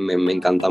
me, me, encanta,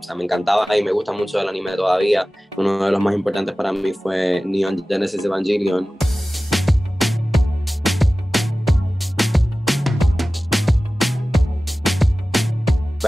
sea, me encantaba y me gusta mucho el anime todavía. Uno de los más importantes para mí fue Neon Genesis Evangelion.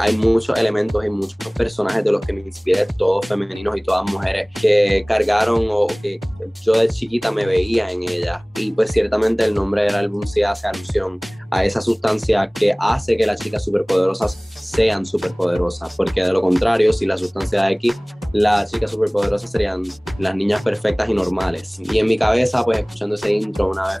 Hay muchos elementos y muchos personajes de los que me inspiré, todos femeninos y todas mujeres, que cargaron o que yo de chiquita me veía en ellas. Y pues ciertamente el nombre del álbum sí hace alusión a esa sustancia que hace que las chicas superpoderosas sean superpoderosas, porque de lo contrario, si la sustancia es X, las chicas superpoderosas serían las niñas perfectas y normales. Y en mi cabeza, pues escuchando ese intro una vez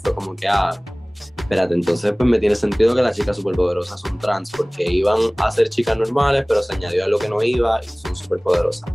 fue como que, ah, espérate, entonces pues me tiene sentido que las chicas superpoderosas son trans, porque iban a ser chicas normales, pero se añadió a lo que no iba y son superpoderosas.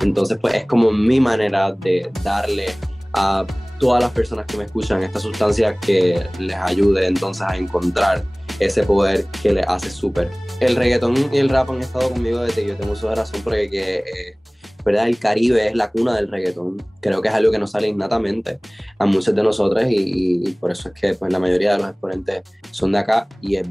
Entonces pues es como mi manera de darle a todas las personas que me escuchan esta sustancia que les ayude entonces a encontrar ese poder que les hace súper. El reggaetón y el rap han estado conmigo desde que yo tengo uso de razón porque eh, ¿verdad? El Caribe es la cuna del reggaetón. Creo que es algo que nos sale innatamente a muchos de nosotros y, por eso es que pues, la mayoría de los exponentes son de acá y es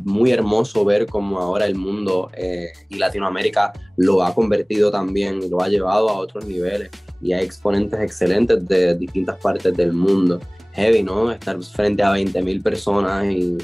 muy hermoso ver cómo ahora el mundo eh, y Latinoamérica lo ha convertido también, lo ha llevado a otros niveles y hay exponentes excelentes de distintas partes del mundo. Heavy, ¿no? Estar frente a 20.000 personas y,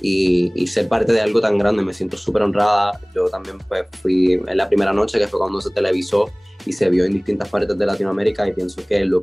y, ser parte de algo tan grande. Me siento súper honrada. Yo también pues, fui en la primera noche, que fue cuando se televisó y se vio en distintas partes de Latinoamérica y pienso que lo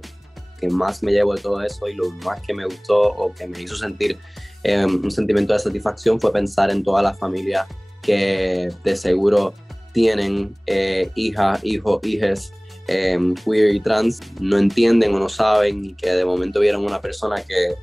que más me llevo de todo eso y lo más que me gustó o que me hizo sentir eh, un sentimiento de satisfacción fue pensar en todas las familias que de seguro tienen eh, hijas, hijos, hijas eh, queer y trans, no entienden o no saben y que de momento vieron una persona que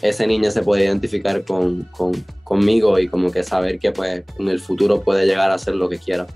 ese niño se puede identificar con, con, conmigo y como que saber que pues en el futuro puede llegar a hacer lo que quiera.